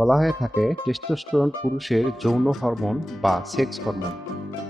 বলা হয়ে থাকে টেস্টোস্টেরন পুরুষের যৌন হরমোন বা সেক্স হরমোন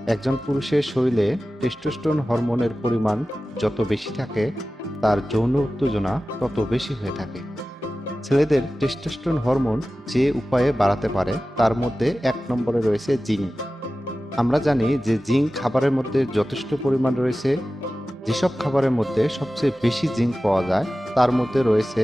একজন পুরুষের শরীরে টেস্টোস্টেরন হরমোনের পরিমাণ যত বেশি থাকে, তার যৌন উত্তেজনা তত বেশি হয়ে থাকে। ছেলেদের টেস্টোস্টেরন হরমোন যে উপায়ে বাড়াতে পারে, তার মধ্যে এক নম্বরে রয়েছে জিঙ্ক। আমরা জানি যে জিঙ্ক খাবারের মধ্যে যথেষ্ট পরিমাণ রয়েছে। যেসব খাবারের মধ্যে সবচেয়ে বেশি জিঙ্ক পাওয়া যায়, তার মধ্যে রয়েছে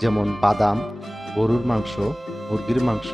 যেমন বাদাম, গরুর মাংস মুরগির মাংস,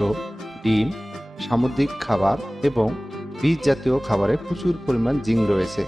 ডিম, সামুদ্রিক খাবার এবং বীজ জাতীয় খাবারে প্রচুর পরিমাণ জিঙ্ক রয়েছে।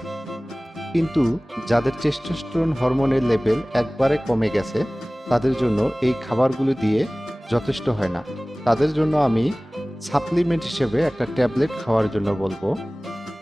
কিন্তু যাদের টেস্টোস্টেরন হরমোনের লেভেল একবারে কমে গেছে, তাদের জন্য এই খাবারগুলো দিয়ে যথেষ্ট হয় না। তাদের জন্য আমি সাপ্লিমেন্ট হিসেবে একটা ট্যাবলেট খাওয়ার জন্য বলব।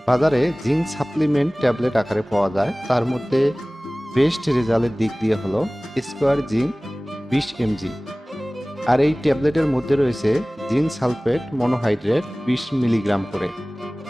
বাজারে জিঙ্ক সাপ্লিমেন্ট ট্যাবলেট আকারে পাওয়া যায়। তার মধ্যে বেস্ট রেজাল্টের দিক দিয়ে হলো স্কোয়ার জিঙ্ক বিশ এমজি আর এই ট্যাবলেটের মধ্যে রয়েছে জিঙ্ক সালফেট মনোহাইড্রেট বিশ মিলিগ্রাম করে।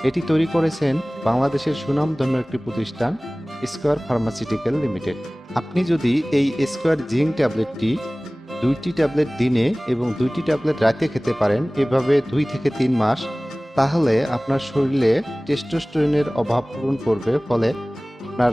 এটি তৈরি করেছেন বাংলাদেশের সুনামধন্য একটি প্রতিষ্ঠান, স্কোয়ার ফার্মাসিউটিক্যাল লিমিটেড। আপনি যদি এই স্কোয়ার জিঙ্ক ট্যাবলেটটি দুইটি ট্যাবলেট দিনে এবং দুইটি ট্যাবলেট রাতে খেতে পারেন, এভাবে দুই থেকে তিন মাস, তাহলে আপনার শরীরে টেস্টোস্টেরনের অভাব পূরণ করবে, ফলে আপনার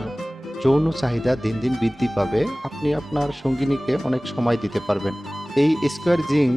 যৌন চাহিদা দিন দিন বৃদ্ধি পাবে। আপনি আপনার সঙ্গিনীকে অনেক সময় দিতে পারবেন। এই square zinc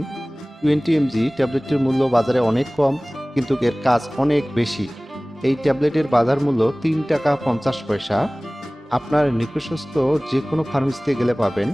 twenty M G ট্যাবলেটটির মূল্য বাজারে অনেক কম, কিন্তু এর কাজ অনেক বেশি। এই ট্যাবলেটের বাজার মূল্য তিন টাকা পঞ্চাশ পয়সা। আপনার নিকটস্থ যে কোনো ফার্মেসিতে গেলে পাবেন।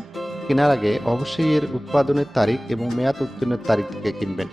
কেনার আগে অবশ্যই এর উৎপাদনের তারিখ এবং মেয়াদ উত্তীর্ণের তারিখ থেকে কিনবেন।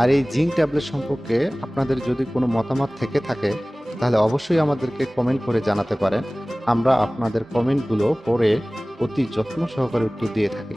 আর এই জিঙ্ক ট্যাবলেট সম্পর্কে আপনাদের যদি কোনো মতামত থেকে থাকে, তাহলে অবশ্যই আমাদেরকে কমেন্ট করে জানাতে পারেন। আমরা আপনাদের কমেন্টগুলো পড়ে অতি যত্ন সহকারে উত্তর দিয়ে থাকি।